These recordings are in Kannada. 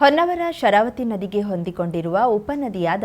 ಹೊನ್ನವರ ಶರಾವತಿ ನದಿಗೆ ಹೊಂದಿಕೊಂಡಿರುವ ಉಪನದಿಯಾದ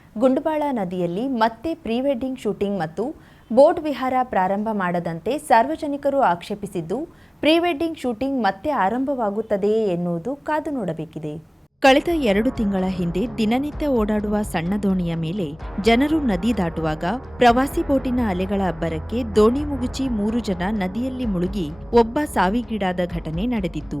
ಗುಂಡ್ಬಾಳ ನದಿಯಲ್ಲಿ ಮತ್ತೆ ಪ್ರೀ ವೆಡ್ಡಿಂಗ್ ಶೂಟಿಂಗ್ ಮತ್ತು ಬೋಟ್ ವಿಹಾರ ಪ್ರಾರಂಭ ಮಾಡದಂತೆ ಸಾರ್ವಜನಿಕರು ಆಕ್ಷೇಪಿಸಿದ್ದು ಪ್ರೀ ವೆಡ್ಡಿಂಗ್ ಶೂಟಿಂಗ್ ಮತ್ತೆ ಆರಂಭವಾಗುತ್ತದೆಯೇ ಎನ್ನುವುದು ಕಾದು ನೋಡಬೇಕಿದೆ. ಕಳೆದ ಎರಡು ತಿಂಗಳ ಹಿಂದೆ ದಿನನಿತ್ಯ ಓಡಾಡುವ ಸಣ್ಣ ದೋಣಿಯ ಮೇಲೆ ಜನರು ನದಿ ದಾಟುವಾಗ ಪ್ರವಾಸಿ ಬೋಟಿನ ಅಲೆಗಳ ಅಬ್ಬರಕ್ಕೆ ದೋಣಿ ಮುಗುಚಿ ಮೂರು ಜನ ನದಿಯಲ್ಲಿ ಮುಳುಗಿ ಒಬ್ಬ ಸಾವಿಗೀಡಾದ ಘಟನೆ ನಡೆದಿತ್ತು.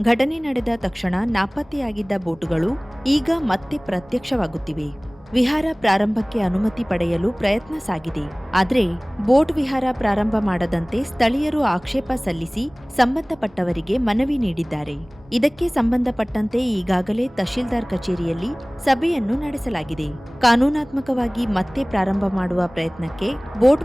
ಘಟನೆ ನಡೆದ ತಕ್ಷಣ ನಾಪತ್ತೆಯಾಗಿದ್ದ ಬೋಟುಗಳು ಈಗ ಮತ್ತೆ ಪ್ರತ್ಯಕ್ಷವಾಗುತ್ತಿವೆ. ವಿಹಾರ ಪ್ರಾರಂಭಕ್ಕೆ ಅನುಮತಿ ಪಡೆಯಲು ಪ್ರಯತ್ನ ಸಾಗಿದೆ. ಆದರೆ ಬೋಟ್ ವಿಹಾರ ಪ್ರಾರಂಭ ಮಾಡದಂತೆ ಸ್ಥಳೀಯರು ಆಕ್ಷೇಪ ಸಲ್ಲಿಸಿ ಸಂಬಂಧಪಟ್ಟವರಿಗೆ ಮನವಿ ನೀಡಿದ್ದಾರೆ. ಇದಕ್ಕೆ ಸಂಬಂಧಪಟ್ಟಂತೆ ಈಗಾಗಲೇ ತಹಶೀಲ್ದಾರ್ ಕಚೇರಿಯಲ್ಲಿ ಸಭೆಯನ್ನು ನಡೆಸಲಾಗಿದೆ. ಕಾನೂನಾತ್ಮಕವಾಗಿ ಮತ್ತೆ ಪ್ರಾರಂಭ ಮಾಡುವ ಪ್ರಯತ್ನಕ್ಕೆ ಬೋಟ್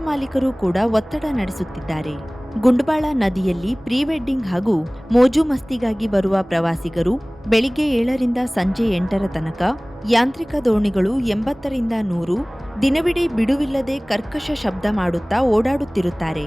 ಮಾಲೀಕರು ಕೂಡ ಒತ್ತಡ ನಡೆಸುತ್ತಿದ್ದಾರೆ. ಗುಂಡ್ಬಾಳ ನದಿಯಲ್ಲಿ ಪ್ರೀ ವೆಡ್ಡಿಂಗ್ ಹಾಗೂ ಮೋಜು ಮಸ್ತಿಗಾಗಿ ಬರುವ ಪ್ರವಾಸಿಗರು ಬೆಳಿಗ್ಗೆ ಏಳರಿಂದ ಸಂಜೆ ಎಂಟರ ತನಕ ಯಾಂತ್ರಿಕ ದೋಣಿಗಳು ಎಂಬತ್ತರಿಂದ ನೂರು ದಿನವಿಡೀ ಬಿಡುವಿಲ್ಲದೆ ಕರ್ಕಶ ಶಬ್ದ ಮಾಡುತ್ತಾ ಓಡಾಡುತ್ತಿರುತ್ತಾರೆ.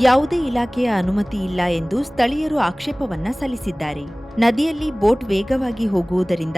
ಯಾವುದೇ ಇಲಾಖೆಯ ಅನುಮತಿ ಇಲ್ಲ ಎಂದು ಸ್ಥಳೀಯರು ಆಕ್ಷೇಪವನ್ನ ಸಲ್ಲಿಸಿದ್ದಾರೆ. ನದಿಯಲ್ಲಿ ಬೋಟ್ ವೇಗವಾಗಿ ಹೋಗುವುದರಿಂದ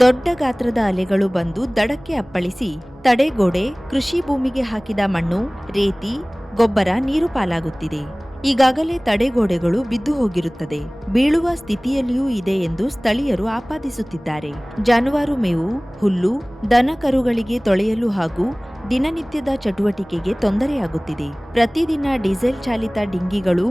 ದೊಡ್ಡ ಗಾತ್ರದ ಅಲೆಗಳು ಬಂದು ದಡಕ್ಕೆ ಅಪ್ಪಳಿಸಿ ತಡೆಗೋಡೆ, ಕೃಷಿ ಭೂಮಿಗೆ ಹಾಕಿದ ಮಣ್ಣು, ರೇತಿ, ಗೊಬ್ಬರ, ನೀರು ಪಾಲಾಗುತ್ತಿದೆ. ಈಗಾಗಲೇ ತಡೆಗೋಡೆಗಳು ಬಿದ್ದು ಹೋಗಿರುತ್ತದೆ. ಬೀಳುವ ಸ್ಥಿತಿಯಲ್ಲಿಯೂ ಇದೆ ಎಂದು ಸ್ಥಳೀಯರು ಆಪಾದಿಸುತ್ತಿದ್ದಾರೆ. ಜಾನುವಾರು ಮೇವು, ಹುಲ್ಲು, ದನ ಕರುಗಳಿಗೆ ತೊಳೆಯಲು ಹಾಗೂ ದಿನನಿತ್ಯದ ಚಟುವಟಿಕೆಗೆ ತೊಂದರೆಯಾಗುತ್ತಿದೆ. ಪ್ರತಿದಿನ ಡೀಸೆಲ್ ಚಾಲಿತ ಡಿಂಗಿಗಳು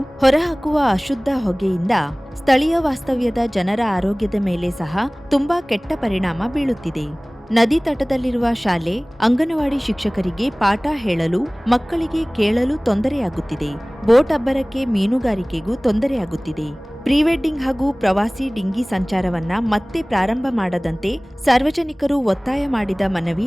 ಹೊರಹಾಕುವ ಅಶುದ್ಧ ಹೊಗೆಯಿಂದ ಸ್ಥಳೀಯ ವಾಸ್ತವ್ಯದ ಜನರ ಆರೋಗ್ಯದ ಮೇಲೆ ಸಹ ತುಂಬಾ ಕೆಟ್ಟ ಪರಿಣಾಮ ಬೀಳುತ್ತಿದೆ. ನದಿ ತಟದಲ್ಲಿರುವ ಶಾಲೆ ಅಂಗನವಾಡಿ ಶಿಕ್ಷಕರಿಗೆ ಪಾಠ ಹೇಳಲು, ಮಕ್ಕಳಿಗೆ ಕೇಳಲು ತೊಂದರೆಯಾಗುತ್ತಿದೆ. ಬೋಟ್ ಅಬ್ಬರಕ್ಕೆ ಮೀನುಗಾರಿಕೆಗೂ ತೊಂದರೆಯಾಗುತ್ತಿದೆ. ಪ್ರೀವೆಡ್ಡಿಂಗ್ ಹಾಗೂ ಪ್ರವಾಸಿ ಡಿಂಗಿ ಸಂಚಾರವನ್ನ ಮತ್ತೆ ಪ್ರಾರಂಭ ಮಾಡದಂತೆ ಸಾರ್ವಜನಿಕರು ಒತ್ತಾಯ ಮಾಡಿದ ಮನವಿ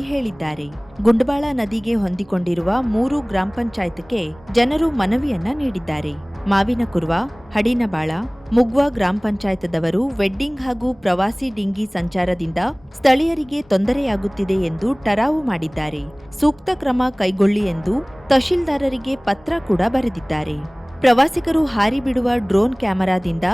ಹೇಳಿದ್ದಾರೆ. ಗುಂಡ್ಬಾಳ ನದಿಗೆ ಹೊಂದಿಕೊಂಡಿರುವ ಮೂರು ಗ್ರಾಮ ಪಂಚಾಯತ್ಗೆ ಜನರು ಮನವಿಯನ್ನ ನೀಡಿದ್ದಾರೆ. ಮಾವಿನಕುರ್ವ, ಹಡಿನಬಾಳ ಮುಗ್ವಾ ಗ್ರಾಮ ಪಂಚಾಯತದವರು ವೆಡ್ಡಿಂಗ್ ಹಾಗೂ ಪ್ರವಾಸಿ ಡಿಂಗಿ ಸಂಚಾರದಿಂದ ಸ್ಥಳೀಯರಿಗೆ ತೊಂದರೆಯಾಗುತ್ತಿದೆ ಎಂದು ಟರಾವು ಮಾಡಿದ್ದಾರೆ. ಸೂಕ್ತ ಕ್ರಮ ಕೈಗೊಳ್ಳಿ ಎಂದು ತಹಶೀಲ್ದಾರರಿಗೆ ಪತ್ರ ಕೂಡ ಬರೆದಿದ್ದಾರೆ. ಪ್ರವಾಸಿಗರು ಹಾರಿ ಬಿಡುವ ಡ್ರೋನ್ ಕ್ಯಾಮೆರಾದಿಂದ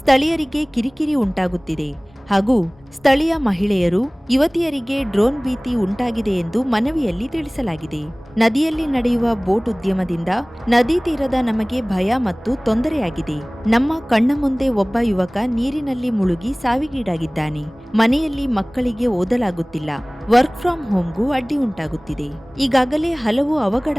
ಸ್ಥಳೀಯರಿಗೆ ಕಿರಿಕಿರಿ ಉಂಟಾಗುತ್ತಿದೆ. ಹಾಗೂ ಸ್ಥಳೀಯ ಮಹಿಳೆಯರು ಯುವತಿಯರಿಗೆ ಡ್ರೋನ್ ಭೀತಿ ಉಂಟಾಗಿದೆ ಎಂದು ಮನವಿಯಲ್ಲಿ ತಿಳಿಸಲಾಗಿದೆ. ನದಿಯಲ್ಲಿ ನಡೆಯುವ ಬೋಟ್ ಉದ್ಯಮದಿಂದ ನದಿ ತೀರದ ನಮಗೆ ಭಯ ಮತ್ತು ತೊಂದರೆಯಾಗಿದೆ. ನಮ್ಮ ಕಣ್ಣ ಮುಂದೆ ಒಬ್ಬ ಯುವಕ ನೀರಿನಲ್ಲಿ ಮುಳುಗಿ ಸಾವಿಗೀಡಾಗಿದ್ದಾನೆ. ಮನೆಯಲ್ಲಿ ಮಕ್ಕಳಿಗೆ ಓದಲಾಗುತ್ತಿಲ್ಲ. ವರ್ಕ್ ಫ್ರಮ್ ಹೋಮ್ಗೂ ಅಡ್ಡಿ ಉಂಟಾಗುತ್ತಿದೆ. ಈಗಾಗಲೇ ಹಲವು ಅವಘಡ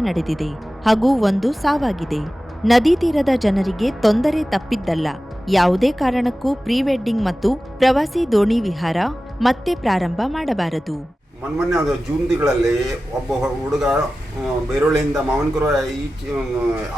ನಡೆದಿದೆ ಹಾಗೂ ಒಂದು ಸಾವಾಗಿದೆ. ನದಿ ತೀರದ ಜನರಿಗೆ ತೊಂದರೆ ತಪ್ಪಿದ್ದಲ್ಲ. ಯಾವುದೇ ಕಾರಣಕ್ಕೂ ಪ್ರೀ ವೆಡ್ಡಿಂಗ್ ಮತ್ತು ಪ್ರವಾಸಿ ದೋಣಿ ವಿಹಾರ ಮತ್ತೆ ಪ್ರಾರಂಭ ಮಾಡಬಾರದು. ಮೊನ್ನೆ ಅದು ಜೂನ್ ತಿಂಗಳಲ್ಲಿ ಒಬ್ಬ ಹುಡುಗ ಬೇರುಳ್ಳಿಯಿಂದ ಮಾವನಕುರ ಈಚೆ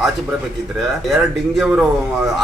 ಆಚೆ ಬರಬೇಕಿದ್ರೆ ಎರಡು ಡಿಂಗಿಯವರು,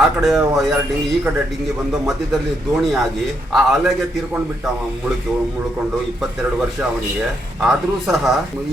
ಆ ಕಡೆ ಎರಡು ಡಿಂಗಿ, ಈ ಕಡೆ ಡಿಂಗಿ ಬಂದು ಮಧ್ಯದಲ್ಲಿ ದೋಣಿ ಆಗಿ ಆ ಅಲೆಗೆ ತೀರ್ಕೊಂಡು ಬಿಟ್ಟ ಮುಳುಕಿ, ಮುಳ್ಕೊಂಡು ಇಪ್ಪತ್ತೆರಡು ವರ್ಷ ಅವನಿಗೆ. ಆದ್ರೂ ಸಹ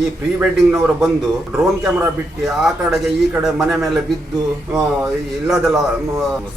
ಈ ಪ್ರೀ ವೆಡ್ಡಿಂಗ್ ನವರು ಬಂದು ಡ್ರೋನ್ ಕ್ಯಾಮ್ರಾ ಬಿಟ್ಟು ಆ ಕಡೆಗೆ ಈ ಕಡೆ ಮನೆ ಮೇಲೆ ಬಿದ್ದು ಇಲ್ಲದೆಲ್ಲ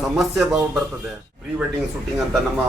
ಸಮಸ್ಯೆ ಬರ್ತದೆ. ಪ್ರೀ ವೆಡ್ಡಿಂಗ್ ಶೂಟಿಂಗ್ ಅಂತ ನಮ್ಮ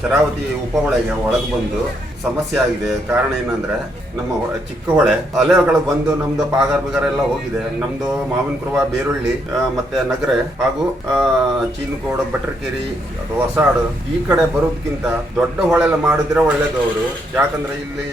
ಶರಾವತಿ ಉಪಹೊಳೆಗೆ ಒಳಗೆ ಬಂದು ಸಮಸ್ಯೆ ಆಗಿದೆ. ಕಾರಣ ಏನಂದ್ರೆ ನಮ್ಮ ಚಿಕ್ಕ ಹೊಳೆ ಅಲೆಗಳು ಬಂದು ನಮ್ದು ಪಾಗಾರ್ ಬಿಗಾರ ಎಲ್ಲ ಹೋಗಿದೆ. ನಮ್ದು ಮಾವಿನಕುರುವ ಬೇರುಳ್ಳಿ ಆ, ಮತ್ತೆ ನಗರೆ ಹಾಗೂ ಚೀನಕೋಡು ಅಥವಾ ಹೊಸಾಡು ಈ ಕಡೆ ಬರೋದಕ್ಕಿಂತ ದೊಡ್ಡ ಹೊಳೆ ಎಲ್ಲ ಮಾಡಿದ್ರೆ ಒಳ್ಳೇದು ಅವರು. ಯಾಕಂದ್ರೆ ಇಲ್ಲಿ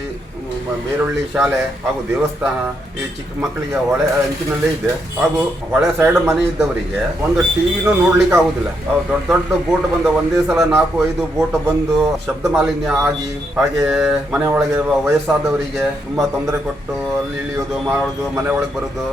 ಬೇರುಳ್ಳಿ ಶಾಲೆ ಹಾಗೂ ದೇವಸ್ಥಾನ ಈ ಚಿಕ್ಕ ಮಕ್ಕಳಿಗೆ ಹೊಳೆ ಅಂಚಿನಲ್ಲೇ ಇದೆ. ಹಾಗೂ ಹೊಳೆ ಸೈಡ್ ಮನೆ ಇದ್ದವರಿಗೆ ಒಂದು ಟಿವಿನೂ ನೋಡ್ಲಿಕ್ಕೆ ಆಗುದಿಲ್ಲ. ದೊಡ್ಡ ದೊಡ್ಡ ಬೋಟ್ ಬಂದ ಒಂದೇ ಸಲ ನಾಲ್ಕು ಐದು ಬೋಟ್ ಬಂದು ಶಬ್ದ ಮಾಲಿನ್ಯ ಆಗಿ ಹಾಗೆ ಮನೆ ಒಳಗೆ ವಯಸ್ಸಾದವರಿಗೆ ತುಂಬಾ ತೊಂದರೆ ಕೊಟ್ಟು ಅಲ್ಲಿ ಇಳಿಯೋದು ಮಾಡೋದು ಮನೆ ಒಳಗೆ ಬರೋದು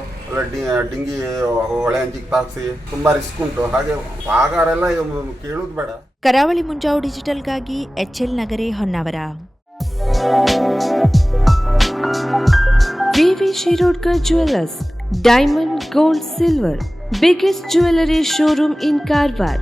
ಡಿಂಗಿ ಹೊಳೆ ಅಂಚಿಗೆ ತಾಕ್ಸಿ ತುಂಬಾ ರಿಸ್ಕ್ ಉಂಟು. ಹಾಗೆ ಆಗಾರೆಲ್ಲ ಕೇಳೋದು ಬೇಡ. ಕರಾವಳಿ ಮುಂಜಾವು ಡಿಜಿಟಲ್ಗಾಗಿ HL Nagare Honnavar. VV Shirodkar jewellers diamond gold silver biggest jewellery showroom in Karwar.